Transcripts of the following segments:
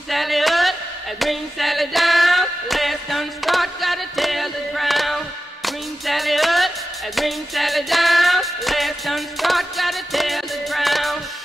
Bring Sally up and bring Sally down. Last done start, gotta tell the ground. Bring Sally up and bring Sally down. Last done start, gotta tell the ground.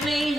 me.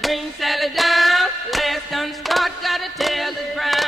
Green ring Sally down, last done start, gotta tell his brown.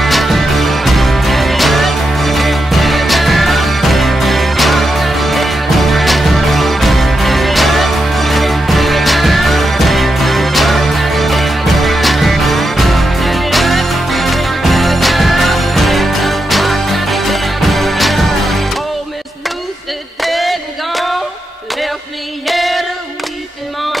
sister dead and gone, left me here to weep and mourn.